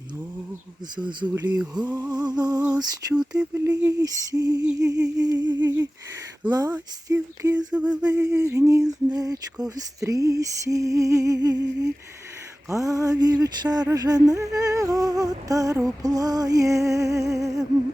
Знов зозулі голос чути в лісі, ластівки звели гніздечко в стрісі, а вівчар жене отару плаєм,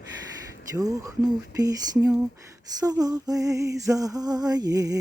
тьохнув пісню соловей загаєм.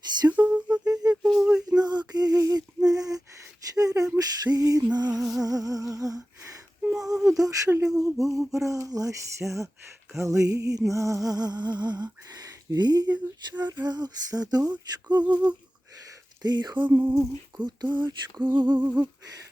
Всюди шлюбу бралася калина, вівчара в садочку, в тихому куточку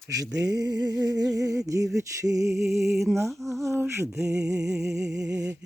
жде дівчина, жде.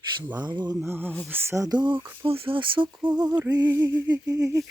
Шла вона в садок поза сокори,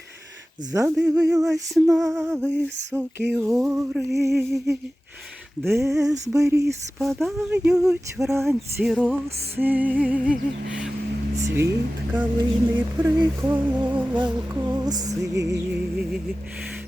задивилась на високі гори, де з беріз спадають вранці роси, цвіт калини приколовав коси,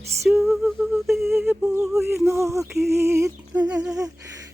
всюди буйно квітне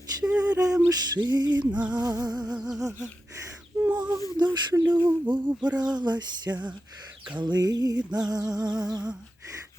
черемшина. Мов до шлюбу бралася калина,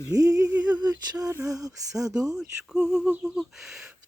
вівчара в садочку,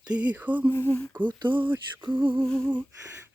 тихому куточку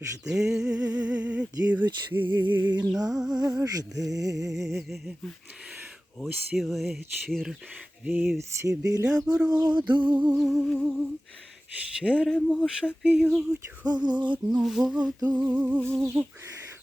жде дівчина, жде. Ось і вечір вівці біля броду, з черемоша п'ють холодну воду,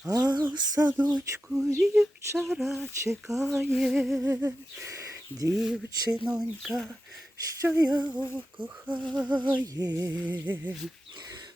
а в садочку вівчара чекає дівчинонька, що його кохає.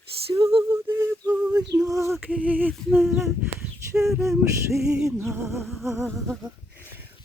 Всюди буйно квітне черемшина,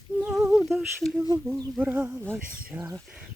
мов до шлюбу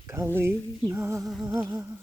калина.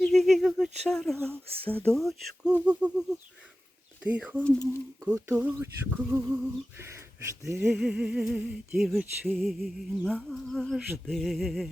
Вівчара в садочку, в тихому куточку жде дівчина, жде.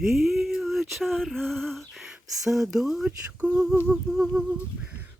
Вівчара в садочку,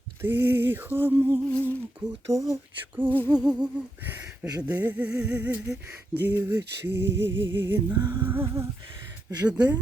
в тихому куточку жде дівчина, жде.